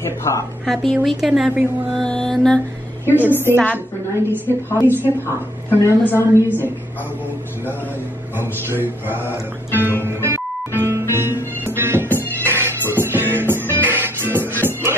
hip hop. Happy weekend, everyone. Here's It's a station Sat- for 90s hip hop. hip hop from Amazon Music. I won't deny you. I'm straight proud of you. Don't wanna but you can't do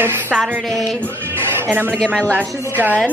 It's Saturday, and I'm gonna get my lashes done.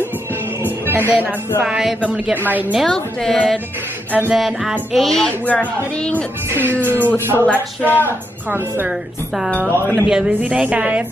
And then at five, I'm gonna get my nails did. And then at eight, we are heading to Soulection concert. So it's gonna be a busy day, guys.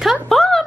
Come follow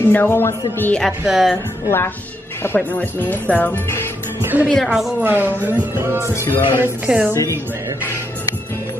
me. No one wants to be at the lash appointment with me, so I'm gonna be there all alone. That is cool. sitting there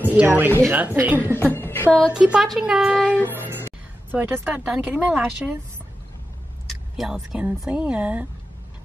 Yeah. doing nothing. So keep watching, guys. So I just got done getting my lashes. If y'all can see it.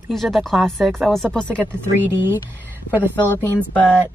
These are the classics. I was supposed to get the 3D for the Philippines, but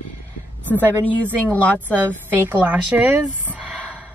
since I've been using lots of fake lashes,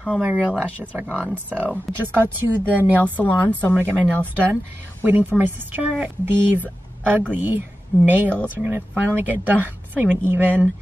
all my real lashes are gone. So just got to the nail salon, so I'm gonna get my nails done. Waiting for my sister. These ugly nails are gonna finally get done. It's not even even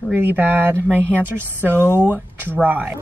really bad. My hands are so dry.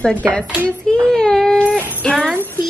So guess who's here? Auntie.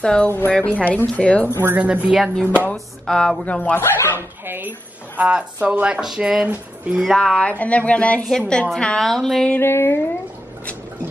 So where are we heading to? We're gonna be at Neumos. Uh, we're gonna watch Joe Kay. Uh, Soulection live. And then we're gonna hit the town later.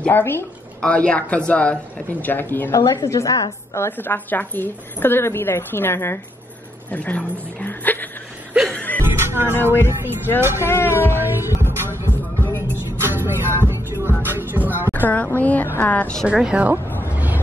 Are we? Uh, yeah, cause uh, I think Jackie and Alexis just asked. Alexis asked Jackie. Because they're gonna be there, Tina and her. Their friends. On our way to see Joe Currently at Sugar Hill.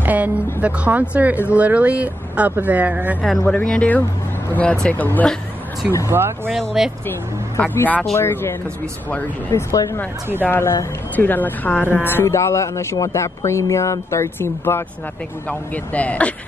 And the concert is literally up there. And what are we gonna do? We're gonna take a Lyft. Two bucks. We're lifting. I Cause we got you. splurging. Cause we splurging. We splurging on two dollar, two dollar cara. Two dollar unless you want that premium. Thirteen bucks, and I think we gonna get that.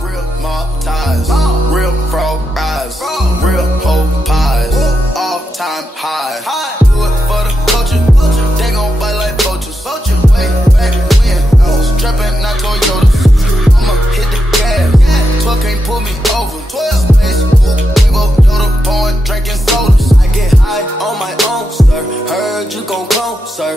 Real mob ties, real frog eyes, real whole pies, all time high.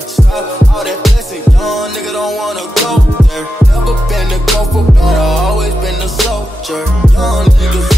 Sir. Stop all that blessing, young nigga don't wanna go there. Never been a gopher, but I always been a soldier. Young niggas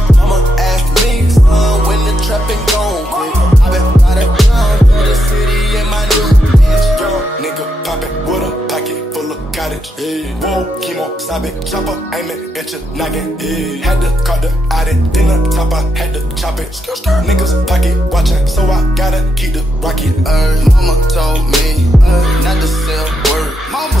chemo, stop it, chopper, aiming at your noggin. Yeah. Had to cut the audit, then the top, I had to chop it. Skr, skr. Niggas pocket watching, so I gotta keep the rocket. Uh, mama told me uh, not to sell word. Mama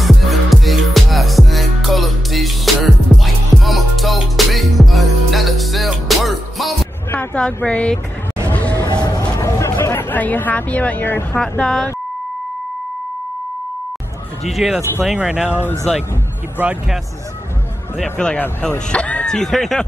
17, five, same color t-shirt. Mama told me uh, not to sell word. Mama. Hot dog break. Are you happy about your hot dog? DJ that's playing right now is like he broadcasts. His, I feel like I have hella shit in my teeth right now.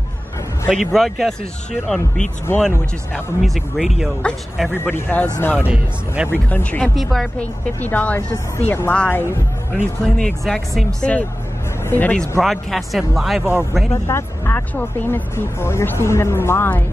Like he broadcasts his shit on Beats One, which is Apple Music Radio, which everybody has nowadays in every country. And people are paying $50 just to see it live. And he's playing the exact same set Babe, babe, that he's broadcasted live already. but that's actual famous people. You're seeing them live.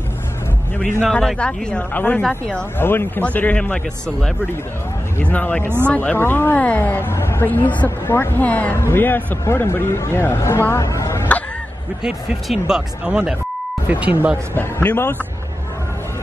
yeah, but he's not How does that he's feel? Not, I How does that feel? I wouldn't consider him like a celebrity though. Like, he's not like a oh my celebrity. god. But you support him. Well, yeah, I support him, but he, yeah. Wow. We paid 15 bucks. I want that 15 bucks back. Neumos?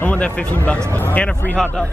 I want that 15 bucks back. And a free hot dog.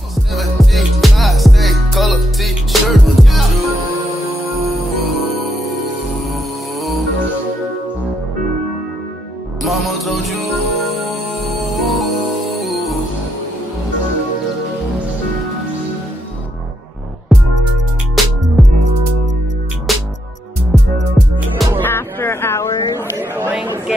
17, five, same color t-shirt. Mama told you.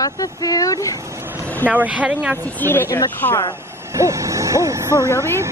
Got the food. Now we're heading out to eat it in the car. Oh, oh, for real, babe?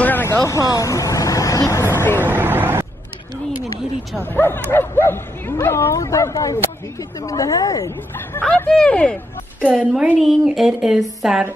We're gonna go home, eat this food. Did didn't even hit each other. No, that guy fucking kicked him in the head. I did. Good morning. It is Sat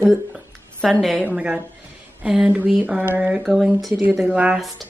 Sunday. Oh my god. And we are going to do the last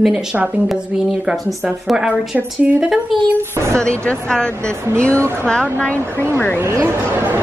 minute shopping because we need to grab some stuff for our trip to the Philippines. So they just added this new Cloud9 Creamery.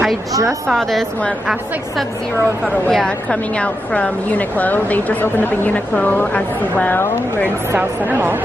I just saw this one. That's like Sub-Zero and Federal Way. Yeah, coming out from Uniqlo. They just opened up a Uniqlo as well. We're in Southcenter Mall.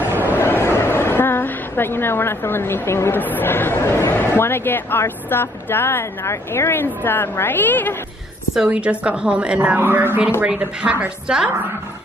Uh, but you know, we're not feeling anything. We just want to get our stuff done, our errands done, right? So we just got home and now we're getting ready to pack our stuff.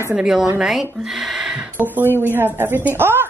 It's gonna be a long night. Hopefully we have everything. Oh!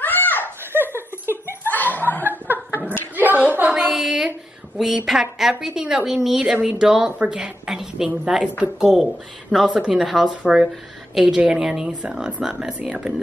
Hopefully we pack everything that we need and we don't forget anything. That is the goal. And also clean the house for AJ and Annie so it's not messy up in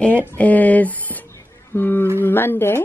It is Monday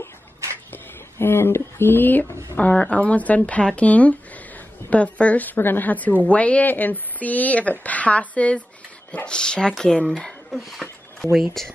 and we are almost done packing. But first, we're gonna have to weigh it and see if it passes the check-in weight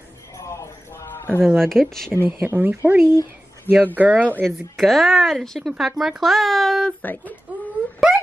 of the luggage. And it hit only 40. Your girl is good and she can pack more clothes. Like, we're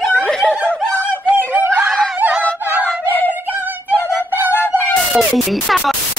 going to the Philippines!